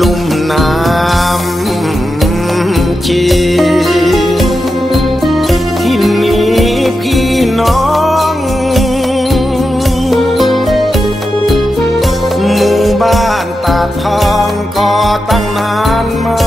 ลุ่มน้ำชีที่นี้พี่น้อง หมู่บ้านตาทองก็ตั้งนานมา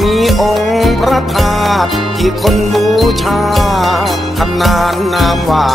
มีองค์พระธาตุที่คนบูชาขนานนามว่า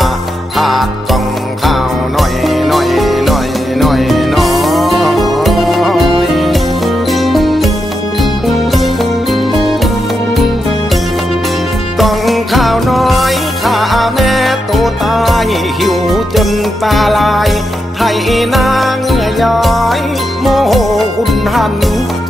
ธาตุกล่องข้าวหน่อย หิวจนตาลายไทยนาเงื่อย้อย โมโหหุนหัน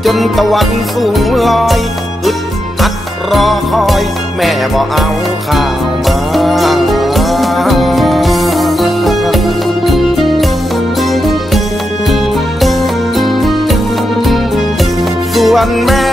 จนตะวันสูงลอยอึดอัดรอคอย แม่บอกเอาข้าวมาส่วนแม่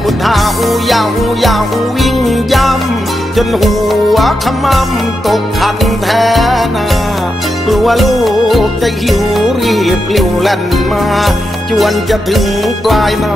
พุทธาอูยาวอยาววิ่งย่ำ จนหัวขมำตกคันแทนากลัวลูกจะหิวรีบเลี้วแล่นมา จวนจะถึงปลายนา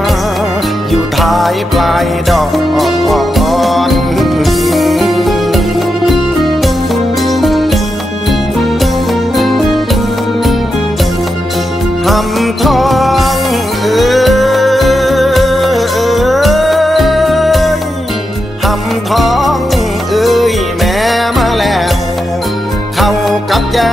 อยู่ท้ายปลายดอนหำทอ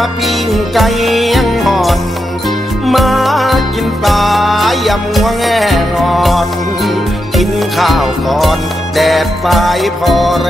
ละปิ้งไก่ยังหอนมากินปลายำหัวแง่งอน กินข้าวก่อน แดดปลายพอแร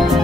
ง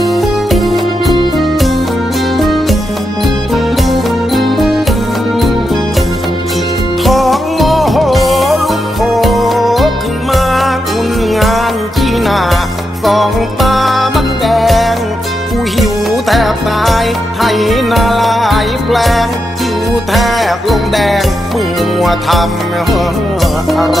งแดงมึงมัวทำอะไร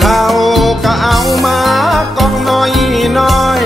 เขาก็เอามากองน้อยน้อย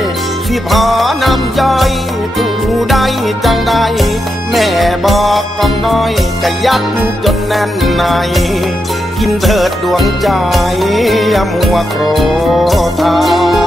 ที่พอนำย่อยตูได้จังใดแม่บอกกองน้อยก็ยัดจนแน่นในกินเถิดดวงใจอย่ามัวโกรธา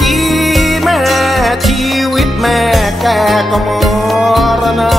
ตีแม่ชีวิตแม่แก่ก็มรณา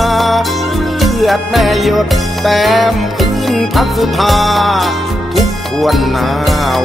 เลือดแม่หยดแต้มพื้นพักสุธาทุกทวนหนา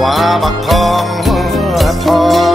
วาบักทองท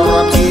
รที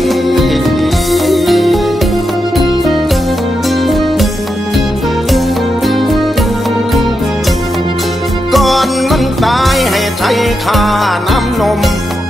ก่อนมันตายให้ใช้ค่าน้ำนม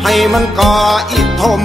ให้มันก่ออิฐม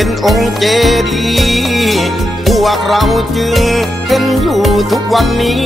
เป็นองค์เจดีย์พวกเราจึงเห็นอยู่ทุกวันนี้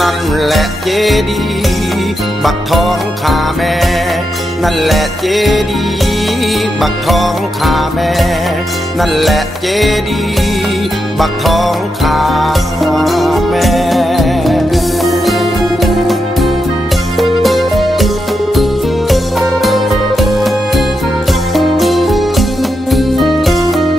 นั่นแหละเจดีย์บักทองขาแม่ นั่นแหละเจดีย์บักทองขาแม่ นั่นแหละเจดีย์บักทองขา